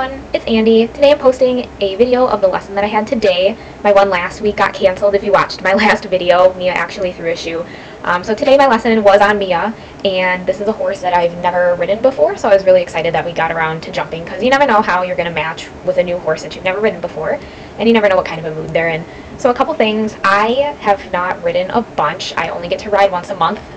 everyone, it's Andy. Today I'm posting a video of the lesson that I had today. My one last week got canceled if you watched my last video. Mia actually threw a shoe. Um, so today my lesson was on Mia, and this is a horse that I've never ridden before, so I was really excited that we got around to jumping, because you never know how you're going to match with a new horse that you've never ridden before, and you never know what kind of a mood they're in. So a couple things, I have not ridden a bunch. I only get to ride once a month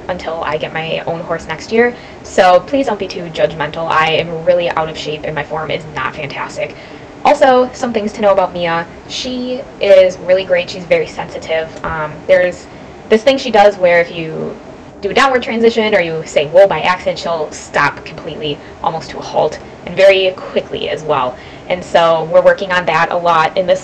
until I get my own horse next year, so please don't be too judgmental. I am really out of shape and my form is not fantastic. Also, some things to know about Mia. She is really great. She's very sensitive. Um, there's this thing she does where if you do a downward transition or you say whoa by accident, she'll stop completely, almost to a halt, and very quickly as well. And so we're working on that a lot in this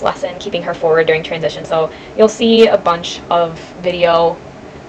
lesson, keeping her forward during transition. So you'll see a bunch of video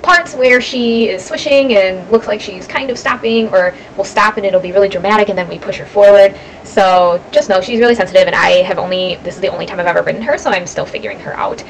parts where she is swishing and looks like she's kind of stopping or will stop and it'll be really dramatic and then we push her forward. So just know she's really sensitive and I have only, this is the only time I've ever ridden her, so I'm still figuring her out.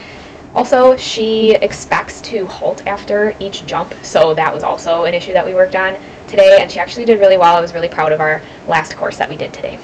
Also, she expects to halt after each jump, so that was also an issue that we worked on today, and she actually did really well. I was really proud of our last course that we did today.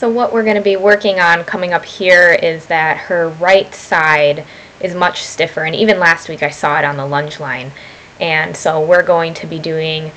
So what we're going to be working on coming up here is that her right side is much stiffer and even last week I saw it on the lunge line and so we're going to be doing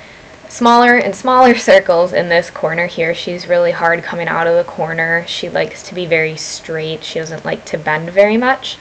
smaller and smaller circles in this corner here. She's really hard coming out of the corner. She likes to be very straight. She doesn't like to bend very much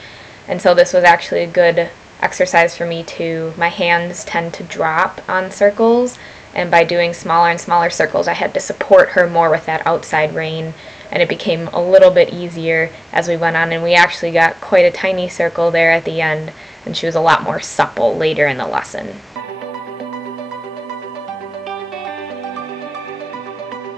and so this was actually a good exercise for me too. My hands tend to drop on circles and by doing smaller and smaller circles I had to support her more with that outside rein and it became a little bit easier as we went on and we actually got quite a tiny circle there at the end and she was a lot more supple later in the lesson.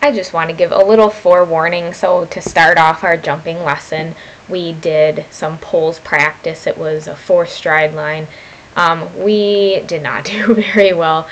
I just want to give a little forewarning. So to start off our jumping lesson, we did some poles practice. It was a four stride line. Um, we did not do very well.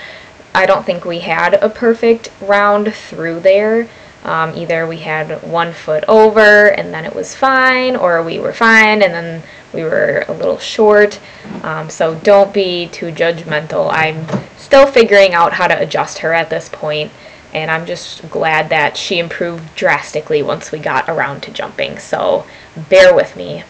I don't think we had a perfect round through there. Um, either we had one foot over and then it was fine, or we were fine and then we were a little short. Um, so don't be too judgmental. I'm still figuring out how to adjust her at this point and I'm just glad that she improved drastically once we got around to jumping. So bear with me.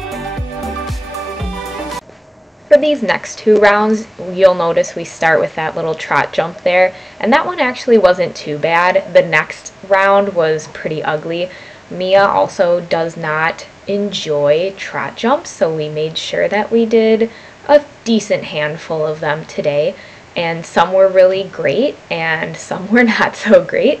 These next two rounds, you'll notice we start with that little trot jump there, and that one actually wasn't too bad. The next round was pretty ugly. Mia also does not enjoy trot jumps, so we made sure that we did a decent handful of them today. And some were really great, and some were not so great.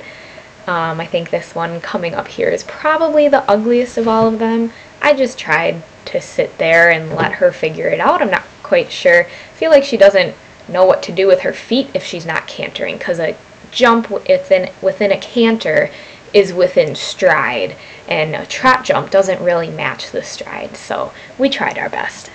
Um, I think this one coming up here is probably the ugliest of all of them. I just tried to sit there and let her figure it out. I'm not quite sure. I feel like she doesn't know what to do with her feet if she's not cantering because a jump within, within a canter is within stride and a trot jump doesn't really match the stride so we tried our best.